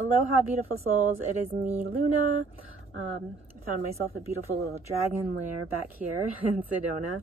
Aloha, beautiful souls. It is me, Luna. Um, I found myself a beautiful little dragon lair back here in Sedona.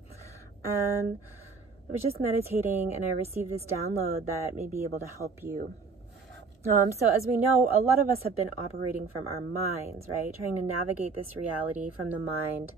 And I was just meditating and I received this download that may be able to help you. Um, so, as we know, a lot of us have been operating from our minds, right? Trying to navigate this reality from the mind.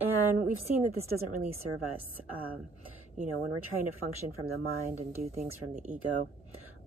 And we've seen that this doesn't really serve us, um, you know, when we're trying to function from the mind and do things from the ego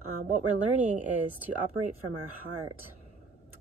um, what we're learning is to operate from our heart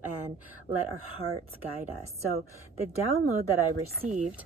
and let our hearts guide us. So the download that I received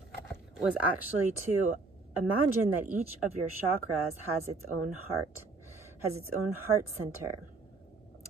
was actually to imagine that each of your chakras has its own heart, has its own heart center.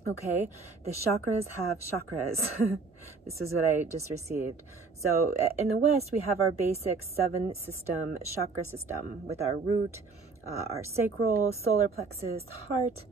Okay, the chakras have chakras. this is what I just received. So in the West, we have our basic seven system chakra system with our root, uh, our sacral, solar plexus, heart,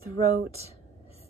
throat,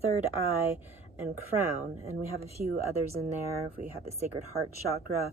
third eye, and crown. And we have a few others in there. We have the sacred heart chakra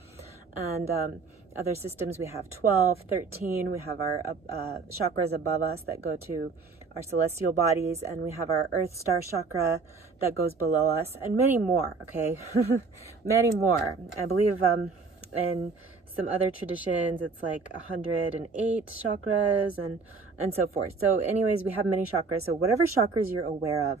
and um, other systems. We have 12, 13. We have our uh, uh, chakras above us that go to our celestial bodies. And we have our earth star chakra that goes below us and many more. Okay. many more. I believe um, in some other traditions, it's like 108 chakras and and so forth. So anyways, we have many chakras. So whatever chakras you're aware of,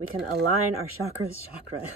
we can align our chakras chakra.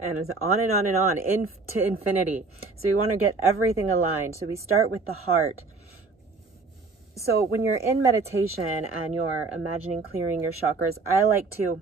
and it's on and on and on into infinity. So we want to get everything aligned. So we start with the heart. So when you're in meditation and you're imagining clearing your chakras, I like to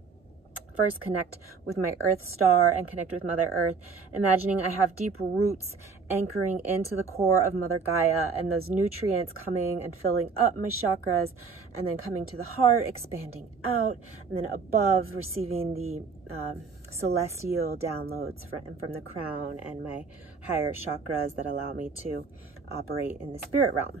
first connect with my earth star and connect with Mother Earth, imagining I have deep roots anchoring into the core of Mother Gaia and those nutrients coming and filling up my chakras and then coming to the heart, expanding out, and then above receiving the um, celestial downloads from, from the crown and my higher chakras that allow me to operate in the spirit realm.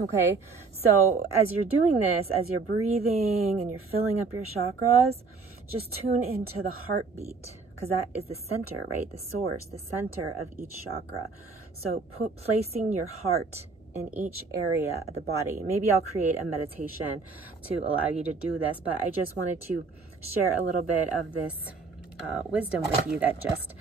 Okay, so as you're doing this, as you're breathing and you're filling up your chakras, just tune into the heartbeat because that is the center, right? The source, the center of each chakra. So put placing your heart in each area of the body. Maybe I'll create a meditation to allow you to do this, but I just wanted to share a little bit of this uh, wisdom with you that just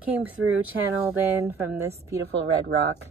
came through, channeled in from this beautiful red rock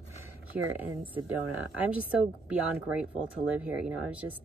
here in Sedona. I'm just so beyond grateful to live here. You know, I was just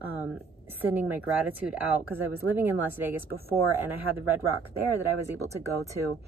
um, sending my gratitude out because I was living in Las Vegas before and I had the Red Rock there that I was able to go to.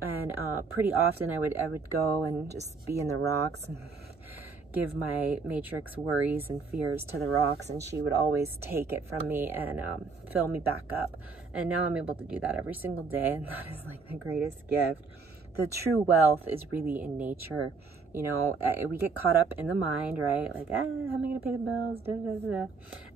And uh, pretty often I would I would go and just be in the rocks and give my matrix worries and fears to the rocks and she would always take it from me and um, fill me back up. And now I'm able to do that every single day and that is like the greatest gift. The true wealth is really in nature you know, we get caught up in the mind, right? Like, ah, how am I to pay the bills? Da, da, da,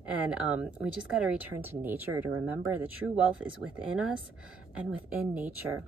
and um, we just got to return to nature to remember the true wealth is within us and within nature.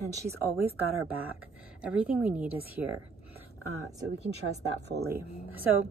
And she's always got our back. Everything we need is here. Uh, so we can trust that fully. So,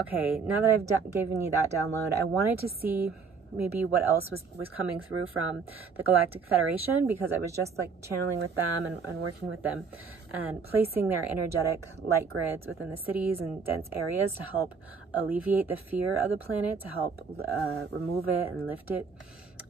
okay, now that I've given you that download, I wanted to see maybe what else was, was coming through from the Galactic Federation because I was just like channeling with them and, and working with them and placing their energetic light grids within the cities and dense areas to help alleviate the fear of the planet, to help uh, remove it and lift it.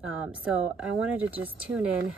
Um, so I wanted to just tune in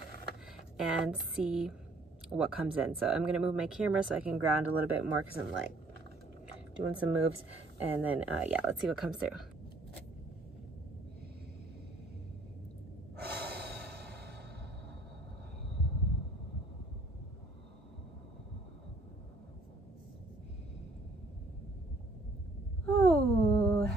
and see what comes in. So I'm going to move my camera so I can ground a little bit more because I'm like doing some moves. And then, uh, yeah, let's see what comes through.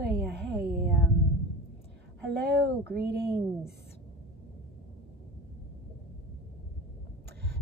Hey, um, hello, greetings.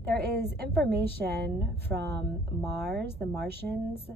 There is information from Mars, the Martians,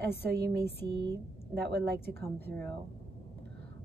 as so you may see, that would like to come through.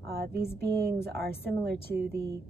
Uh, these beings are similar to the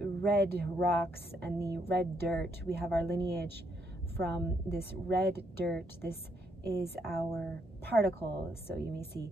red rocks and the red dirt. We have our lineage from this red dirt. This is our particles. So you may see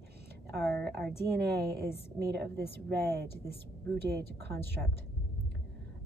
our, our DNA is made of this red, this rooted construct.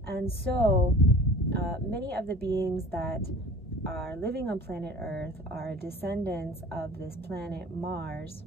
And so uh, many of the beings that are living on planet Earth are descendants of this planet Mars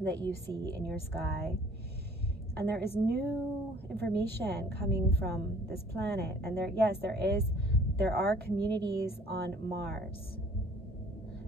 that you see in your sky. and there is new information coming from this planet and there yes there is there are communities on mars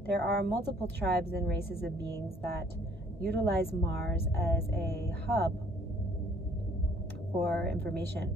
there are multiple tribes and races of beings that utilize mars as a hub for information.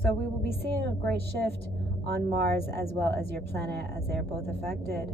So we will be seeing a great shift on mars as well as your planet as they're both affected.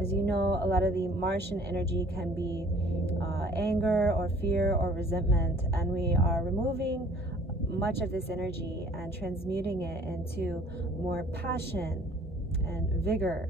As you know a lot of the martian energy can be uh, anger or fear or resentment, and we are removing much of this energy and transmuting it into more passion and vigor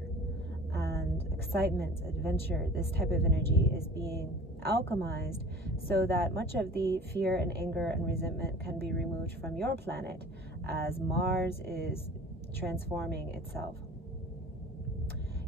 and excitement, adventure. This type of energy is being alchemized so that much of the fear and anger and resentment can be removed from your planet as Mars is transforming itself.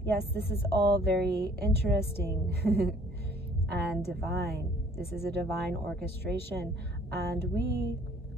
Yes, this is all very interesting and divine. This is a divine orchestration. And we,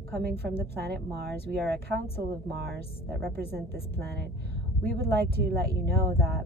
coming from the planet Mars, we are a council of Mars that represent this planet. We would like to let you know that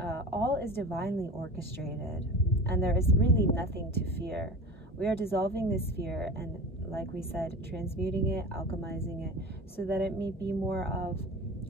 uh, all is divinely orchestrated and there is really nothing to fear. We are dissolving this fear and, like we said, transmuting it, alchemizing it, so that it may be more of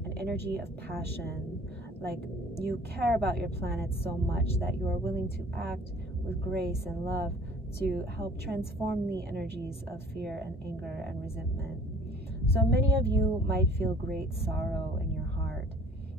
an energy of passion. Like you care about your planet so much that you are willing to act with grace and love to help transform the energies of fear and anger and resentment. So many of you might feel great sorrow in your.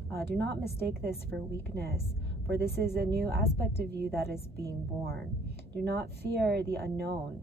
Uh, do not mistake this for weakness, for this is a new aspect of you that is being born. Do not fear the unknown.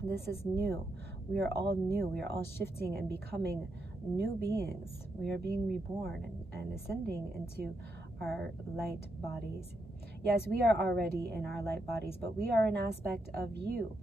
This is new. We are all new. We are all shifting and becoming new beings. We are being reborn and, and ascending into our light bodies. Yes, we are already in our light bodies, but we are an aspect of you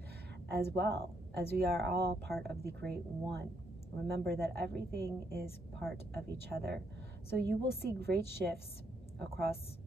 as well, as we are all part of the Great One. Remember that everything is part of each other. So you will see great shifts across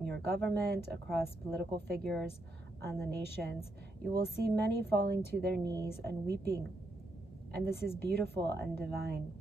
your government, across political figures, and the nations. You will see many falling to their knees and weeping. And this is beautiful and divine.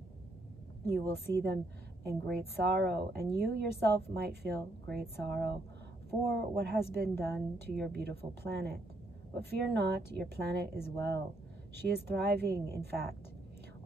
You will see them in great sorrow, and you yourself might feel great sorrow for what has been done to your beautiful planet. But fear not, your planet is well. She is thriving, in fact.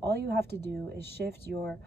All you have to do is shift your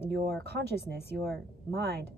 your consciousness, your mind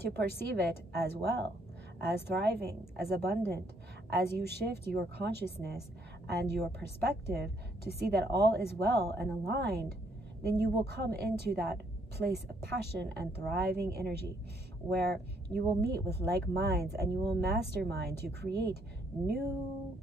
to perceive it as well, as thriving, as abundant. As you shift your consciousness and your perspective to see that all is well and aligned, then you will come into that place of passion and thriving energy where you will meet with like minds and you will mastermind to create new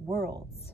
worlds.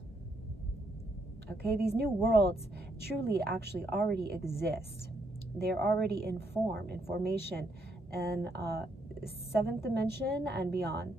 Okay, these new worlds truly actually already exist. They're already in form, in formation, in uh, seventh dimension and beyond.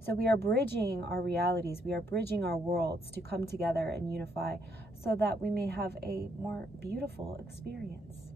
So we are bridging our realities, we are bridging our worlds to come together and unify so that we may have a more beautiful experience.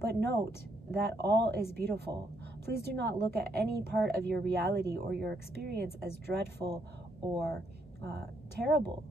But note that all is beautiful. Please do not look at any part of your reality or your experience as dreadful or uh, terrible.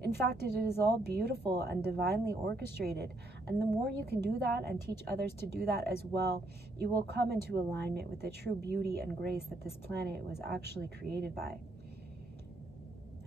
In fact, it is all beautiful and divinely orchestrated. And the more you can do that and teach others to do that as well, you will come into alignment with the true beauty and grace that this planet was actually created by.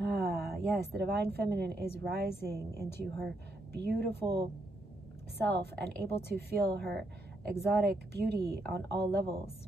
Ah, yes, the divine feminine is rising into her beautiful self and able to feel her exotic beauty on all levels.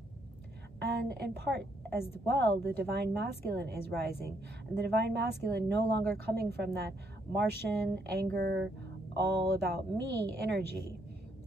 And in part as well, the divine masculine is rising, and the divine masculine no longer coming from that Martian anger, all about me energy.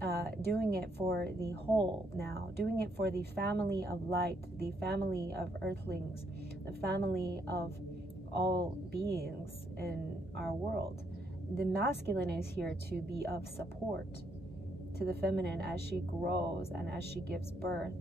Uh, doing it for the whole now, doing it for the family of light, the family of earthlings, the family of all beings in our world. The masculine is here to be of support to the feminine as she grows and as she gives birth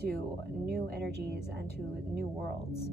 to new energies and to new worlds.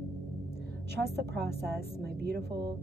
Trust the process, my beautiful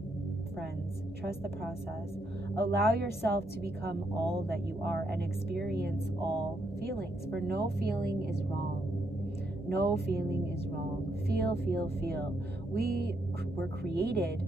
friends. Trust the process. Allow yourself to become all that you are and experience all feelings, for no feeling is wrong. No feeling is wrong. Feel, feel, feel. We were created,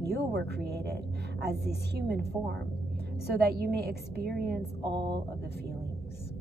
you were created as this human form so that you may experience all of the feelings.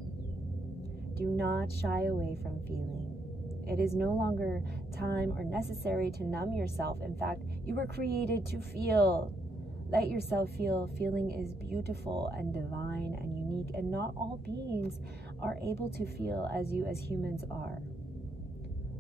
Do not shy away from feeling. It is no longer time or necessary to numb yourself. In fact, you were created to feel. Let yourself feel. Feeling is beautiful and divine and unique, and not all beings are able to feel as you as humans are.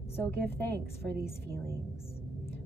So give thanks for these feelings.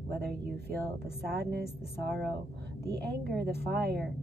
Whether you feel the sadness, the sorrow, the anger, the fire,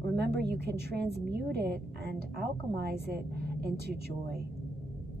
remember you can transmute it and alchemize it into joy,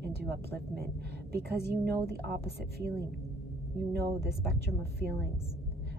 into upliftment, because you know the opposite feeling. You know the spectrum of feelings.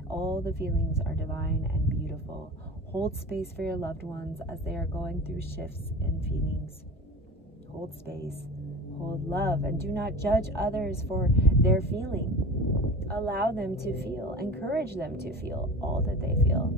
All the feelings are divine and beautiful. Hold space for your loved ones as they are going through shifts in feelings. Hold space, hold love, and do not judge others for their feeling. Allow them to feel, encourage them to feel all that they feel,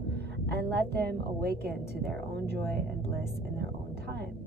and let them awaken to their own joy and bliss in their own time.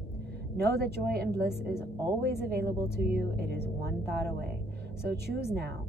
Know that joy and bliss is always available to you, it is one thought away. So choose now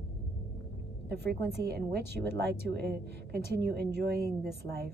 the frequency in which you would like to uh, continue enjoying this life.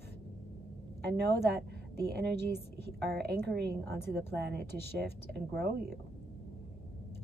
And know that the energies are anchoring onto the planet to shift and grow you.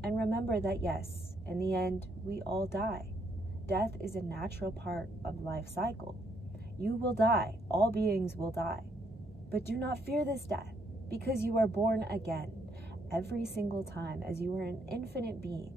And remember that, yes, in the end, we all die. Death is a natural part of life cycle. You will die. All beings will die. But do not fear this death because you are born again every single time as you are an infinite being.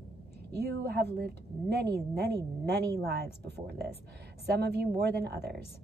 You have lived many, many, many lives before this, some of you more than others.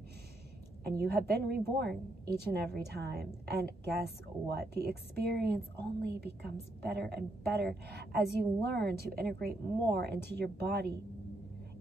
And you have been reborn each and every time. And guess what? The experience only becomes better and better as you learn to integrate more into your body.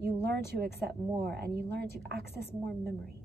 You learn to accept more and you learn to access more memory.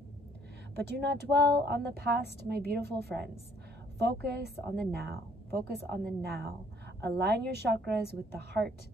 But do not dwell on the past, my beautiful friends. Focus on the now. Focus on the now. Align your chakras with the heart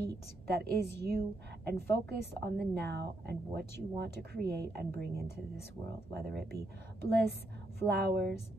beat that is you and focus on the now and what you want to create and bring into this world, whether it be bliss, flowers,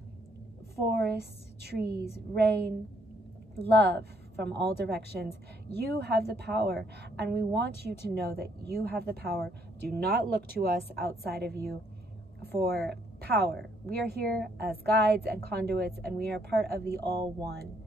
forests, trees, rain, love from all directions. You have the power, and we want you to know that you have the power. Do not look to us outside of you for power. We are here as guides and conduits, and we are part of the all one.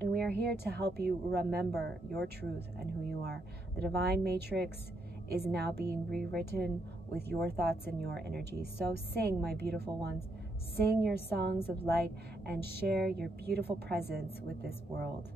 And we are here to help you remember your truth and who you are. The divine matrix is now being rewritten with your thoughts and your energies. So sing, my beautiful ones. Sing your songs of light and share your beautiful presence with this world.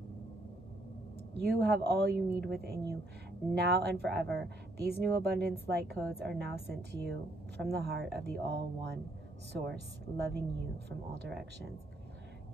You have all you need within you now and forever. These new abundance light codes are now sent to you from the heart of the All One Source, loving you from all directions.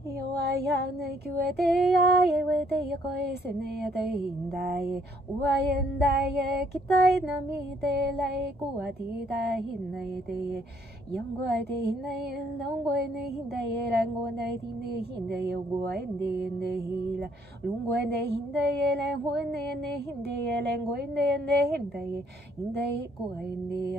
弱い穴くえてやえうえてよこえせねやていんだいおわえんだいきたいなみてらいこわていたいんだいてやんごあいていないらんごえねいんだいらんごないていねいんだいよごあえんでいんでいらろんごえねいんだいらんごえねねいんでいらんごえねねいんだいいんだいこあえんで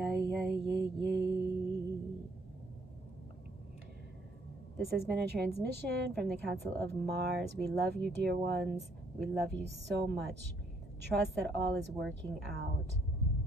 あいあいえいえい this has been a transmission from the Council of Mars. We love you, dear ones. We love you so much. Trust that all is working out.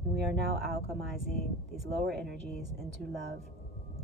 We are now alchemizing these lower energies into love.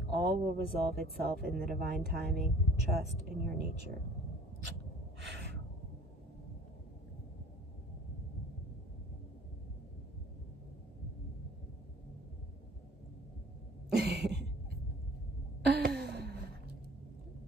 All will resolve itself in the divine timing. Trust in your nature.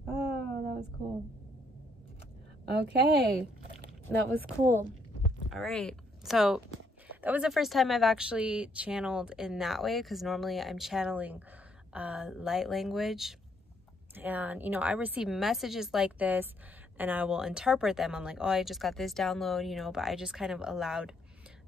oh, that was cool. Okay, that was cool. All right, so that was the first time I've actually channeled in that way because normally I'm channeling uh, light language. And, you know, I receive messages like this and I will interpret them. I'm like, oh, I just got this download, you know, but I just kind of allowed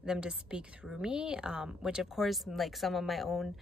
them to speak through me, um, which of course, like some of my own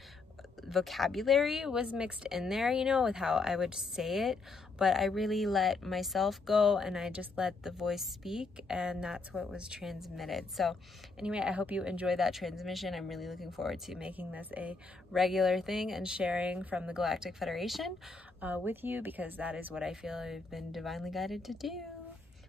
vocabulary was mixed in there, you know, with how I would say it but I really let myself go and I just let the voice speak and that's what was transmitted. So anyway, I hope you enjoyed that transmission. I'm really looking forward to making this a regular thing and sharing from the Galactic Federation uh, with you because that is what I feel I've been divinely guided to do.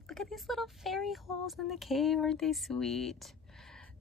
Look at these little fairy holes in the cave. Aren't they sweet?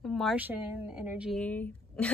The Martian energy.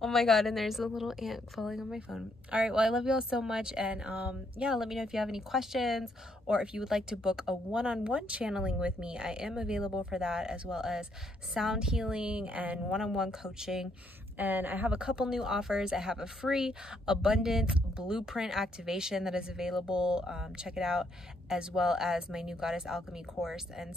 Oh my god, and there's a little ant falling on my phone. All right, well, I love you all so much. And um, yeah, let me know if you have any questions or if you would like to book a one on one channeling with me. I am available for that as well as sound healing and one on one coaching and I have a couple new offers. I have a free abundance blueprint activation that is available. Um, check it out, as well as my new Goddess Alchemy course, and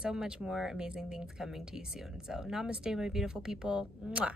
so much more amazing things coming to you soon. So, namaste, my beautiful people. Mwah.